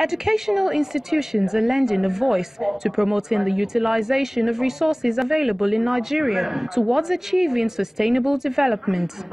Educational institutions are lending a voice to promoting the utilization of resources available in Nigeria towards achieving sustainable development.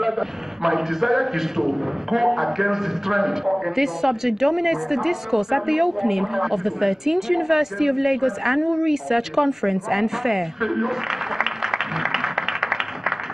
My desire is to go against the trend. This subject dominates the discourse at the opening of the 13th University of Lagos Annual Research Conference and Fair.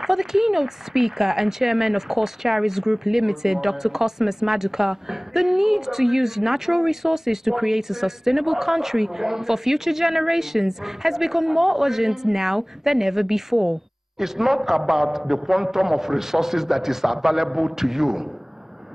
For the keynote speaker and chairman of Coscharis Group Limited, Dr. Cosmas Maduka, the need to use natural resources to create a sustainable country for future generations has become more urgent now than ever before. It's not about the quantum of resources that is available to you,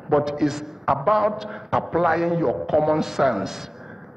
but it's about applying your common sense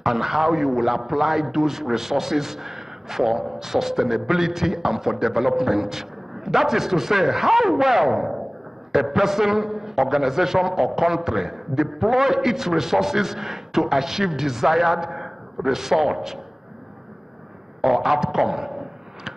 and how you will apply those resources for sustainability and for development. That is to say, how well a person, organization, or country deploy its resources to achieve desired result or outcome.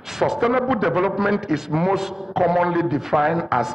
Sustainable development is most commonly defined as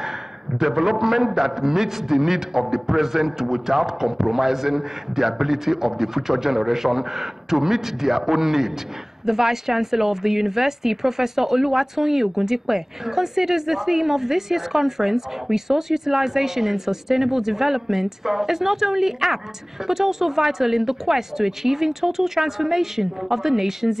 development that meets the need of the present without compromising the ability of the future generation to meet their own need. The Vice Chancellor of the University, Professor Oluwatoyin Ogundipe, considers the theme of this year's conference, Resource Utilization and Sustainable Development, is not only apt, but also vital in the quest to achieving total transformation of the nation's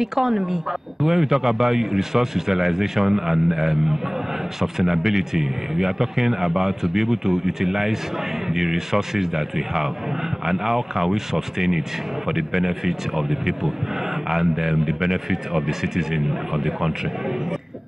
economy. When we talk about resource utilization and um, sustainability, we are talking about to be able to utilize the resources that we have and how can we sustain it for the benefit of the people and um, the benefit of the citizen of the country.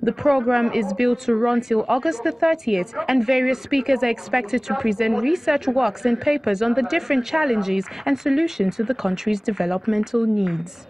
The program is built to run till August the 30th, and various speakers are expected to present research works and papers on the different challenges and solutions to the country's developmental needs.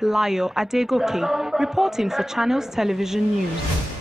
Layo Adegoke, reporting for Channels Television News.